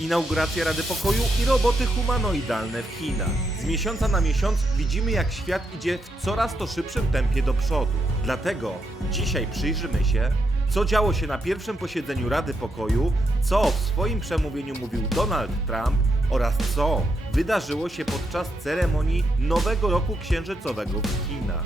Inauguracja Rady Pokoju i roboty humanoidalne w Chinach. Z miesiąca na miesiąc widzimy jak świat idzie w coraz to szybszym tempie do przodu. Dlatego dzisiaj przyjrzymy się, co działo się na pierwszym posiedzeniu Rady Pokoju, co w swoim przemówieniu mówił Donald Trump oraz co wydarzyło się podczas ceremonii Nowego Roku Księżycowego w Chinach.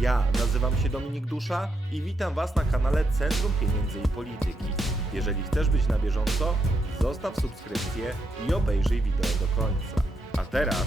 Ja nazywam się Dominik Dusza i witam Was na kanale Centrum Pieniędzy i Polityki. Jeżeli chcesz być na bieżąco, zostaw subskrypcję i obejrzyj wideo do końca. A teraz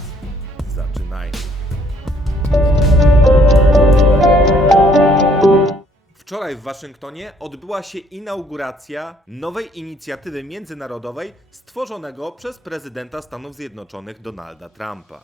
zaczynajmy. Wczoraj w Waszyngtonie odbyła się inauguracja nowej inicjatywy międzynarodowej stworzonego przez prezydenta Stanów Zjednoczonych Donalda Trumpa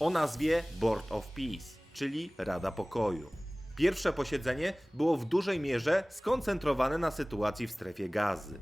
o nazwie Board of Peace, czyli Rada Pokoju. Pierwsze posiedzenie było w dużej mierze skoncentrowane na sytuacji w strefie gazy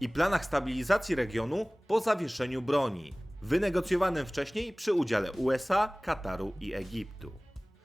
i planach stabilizacji regionu po zawieszeniu broni, wynegocjowanym wcześniej przy udziale USA, Kataru i Egiptu.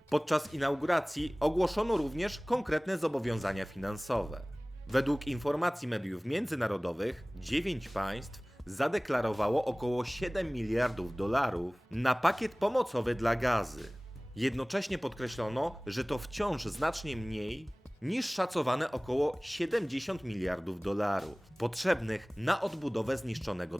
Podczas inauguracji ogłoszono również konkretne zobowiązania finansowe. Według informacji mediów międzynarodowych, 9 państw zadeklarowało około 7 miliardów dolarów na pakiet pomocowy dla gazy. Jednocześnie podkreślono, że to wciąż znacznie mniej niż szacowane około 70 miliardów dolarów, potrzebnych na odbudowę zniszczonego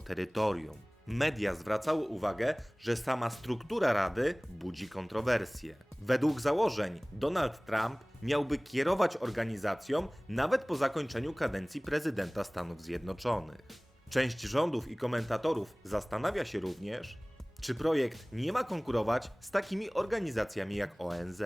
terytorium. Media zwracały uwagę, że sama struktura Rady budzi kontrowersje. Według założeń Donald Trump miałby kierować organizacją nawet po zakończeniu kadencji prezydenta Stanów Zjednoczonych. Część rządów i komentatorów zastanawia się również, czy projekt nie ma konkurować z takimi organizacjami jak ONZ.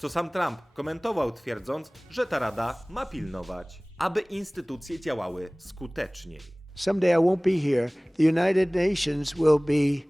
Co sam Trump komentował twierdząc, że ta rada ma pilnować, aby instytucje działały skuteczniej. Someday I won't be here. The United Nations will be,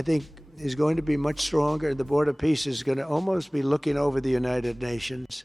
I think, is going to be much stronger. The Board of Peace is going to almost be looking over the United Nations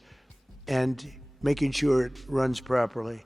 and making sure it runs properly.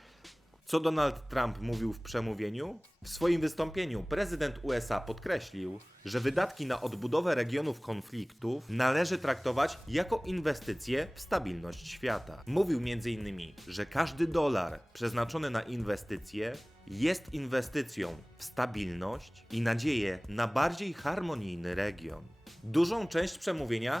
Co Donald Trump mówił w przemówieniu? W swoim wystąpieniu prezydent USA podkreślił, że wydatki na odbudowę regionów konfliktów należy traktować jako inwestycje w stabilność świata. Mówił m.in., że każdy dolar przeznaczony na inwestycje jest inwestycją w stabilność i nadzieję na bardziej harmonijny region. Dużą część przemówienia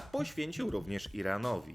poświęcił również Iranowi.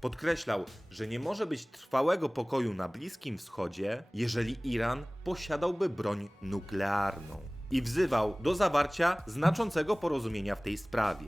Podkreślał, że nie może być trwałego pokoju na Bliskim Wschodzie, jeżeli Iran posiadałby broń nuklearną i wzywał do zawarcia znaczącego porozumienia w tej sprawie.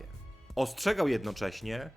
Ostrzegał jednocześnie,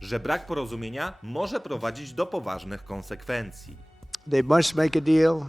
że brak porozumienia może prowadzić do poważnych konsekwencji. They must make a deal,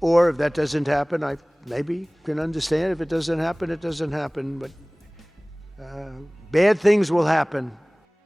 or if that doesn't happen, I maybe can understand. If it doesn't happen, it doesn't happen. But uh, bad things will happen.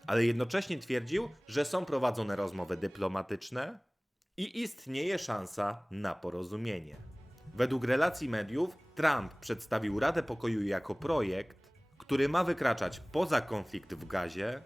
Ale jednocześnie twierdził, że są prowadzone rozmowy dyplomatyczne i istnieje szansa na porozumienie. Według relacji mediów, Trump przedstawił Radę Pokoju jako projekt, który ma wykraczać poza konflikt w Gazie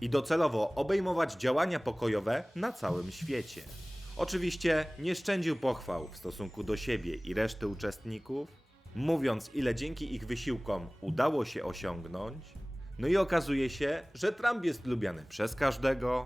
i docelowo obejmować działania pokojowe na całym świecie. Oczywiście nie szczędził pochwał w stosunku do siebie i reszty uczestników, mówiąc ile dzięki ich wysiłkom udało się osiągnąć, no i okazuje się, że Trump jest lubiany przez każdego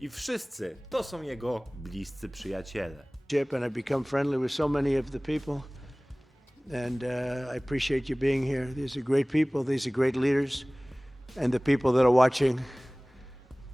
i wszyscy to są jego bliscy przyjaciele. And I've become friendly with so many of the people. And uh, I appreciate you being here. These are great people. These are great leaders. And the people that are watching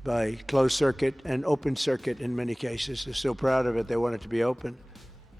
by closed circuit and open circuit in many cases. They're so proud of it. They want it to be open.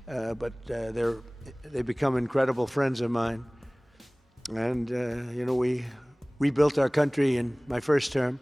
Uh, but uh, they're, they become incredible friends of mine. And, uh, you know, we rebuilt our country in my first term.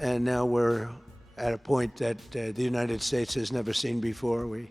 And now we're at a point that uh, the United States has never seen before. We,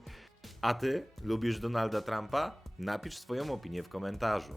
A ty lubisz Donalda Trumpa? Napisz swoją opinię w komentarzu.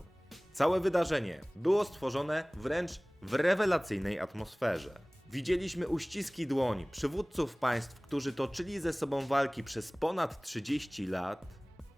Całe wydarzenie było stworzone wręcz w rewelacyjnej atmosferze. Widzieliśmy uściski dłoń przywódców państw, którzy toczyli ze sobą walki przez ponad 30 lat,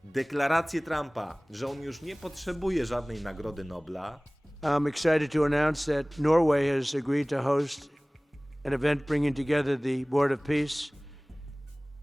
deklarację Trumpa, że on już nie potrzebuje żadnej nagrody Nobla, I'm excited to announce that Norway has agreed to host an event bringing together the Board of Peace.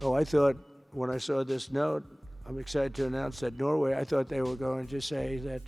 Oh, I thought when I saw this note, I'm excited to announce that Norway, I thought they were going to say that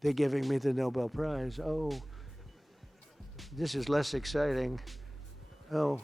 they're giving me the Nobel Prize. Oh, this is less exciting. Oh,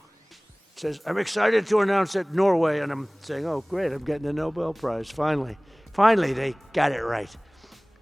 it says, I'm excited to announce that Norway, and I'm saying, oh, great, I'm getting the Nobel Prize, finally. Finally, they got it right.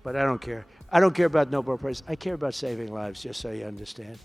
but I don't care. I don't care about Nobel Prize. I care about saving lives, just so you understand.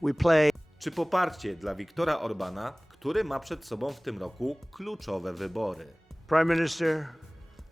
We play Czy poparcie dla Viktora Orbana, który ma przed sobą w tym roku kluczowe wybory? Prime Minister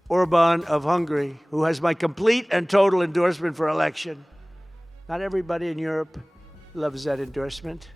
Orban of Hungary, who has my complete and total endorsement for election. Not everybody in Europe loves that endorsement,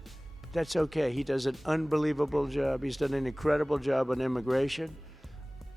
that's okay. He does an unbelievable job. He's done an incredible job on immigration,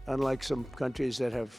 unlike some countries that have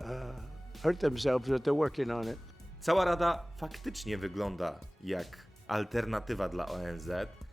uh, hurt themselves, but they're working on it. Cała rada faktycznie wygląda jak alternatywa dla ONZ,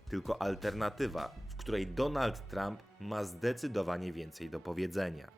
tylko alternatywa, w której Donald Trump ma zdecydowanie więcej do powiedzenia.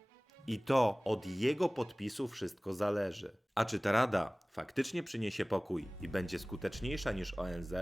I to od jego podpisu wszystko zależy. A czy ta rada faktycznie przyniesie pokój i będzie skuteczniejsza niż ONZ,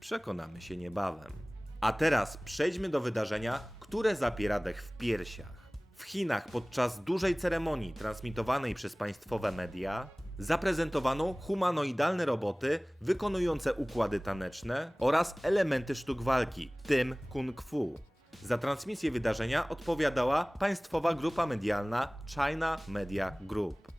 przekonamy się niebawem. A teraz przejdźmy do wydarzenia, które zapiera dech w piersiach. W Chinach podczas dużej ceremonii transmitowanej przez państwowe media zaprezentowano humanoidalne roboty wykonujące układy taneczne oraz elementy sztuk walki, tym kung fu. Za transmisję wydarzenia odpowiadała państwowa grupa medialna China Media Group.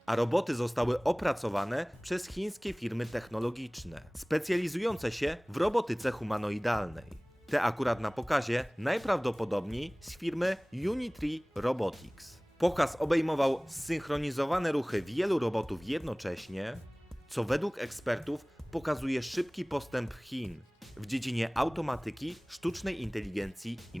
A roboty zostały opracowane przez chińskie firmy technologiczne, specjalizujące się w robotyce humanoidalnej. Te akurat na pokazie najprawdopodobniej z firmy Unitree Robotics. Pokaz obejmował zsynchronizowane ruchy wielu robotów jednocześnie, co według ekspertów pokazuje szybki postęp Chin w dziedzinie automatyki, sztucznej inteligencji i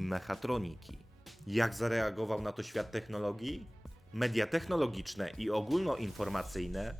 mechatroniki. Jak zareagował na to świat technologii? Media technologiczne i ogólnoinformacyjne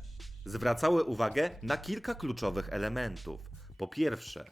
zwracały uwagę na kilka kluczowych elementów. Po pierwsze,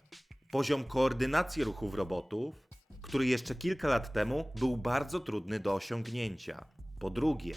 poziom koordynacji ruchów robotów, który jeszcze kilka lat temu był bardzo trudny do osiągnięcia. Po drugie,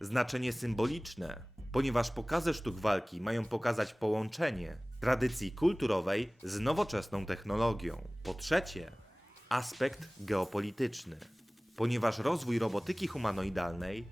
znaczenie symboliczne, ponieważ pokazy sztuk walki mają pokazać połączenie tradycji kulturowej z nowoczesną technologią. Po trzecie, aspekt geopolityczny, ponieważ rozwój robotyki humanoidalnej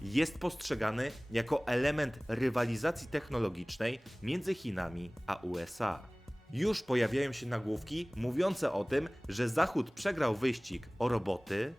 jest postrzegany jako element rywalizacji technologicznej między Chinami a USA. Już pojawiają się nagłówki mówiące o tym, że Zachód przegrał wyścig o roboty.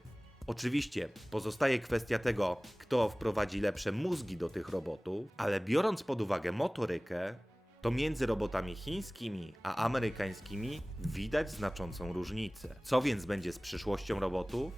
Oczywiście pozostaje kwestia tego, kto wprowadzi lepsze mózgi do tych robotów, ale biorąc pod uwagę motorykę, to między robotami chińskimi a amerykańskimi widać znaczącą różnicę. Co więc będzie z przyszłością robotów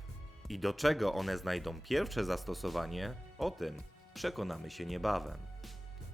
i do czego one znajdą pierwsze zastosowanie, o tym przekonamy się niebawem.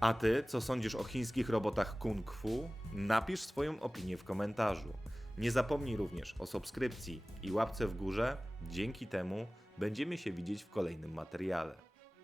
A ty, co sądzisz o chińskich robotach kung fu? Napisz swoją opinię w komentarzu. Nie zapomnij również o subskrypcji i łapce w górze. Dzięki temu będziemy się widzieć w kolejnym materiale.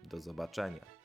Do zobaczenia.